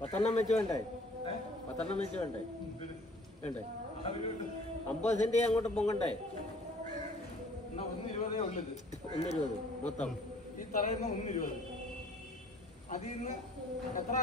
പത്തെണ്ണം വെച്ച് വേണ്ടേ? പത്തെണ്ണം വെച്ച് വേണ്ടേ? വേണ്ടേ? അമ്പത് സെന്റ് അങ്ങോട്ട് പൊങ്ങണ്ടേ? ഒന്ന് ഇരുപതേ മൊത്തം. ഈ തറയുന്ന ഒന്ന് ഇരുപത് അതിൽ നിന്ന് എത്ര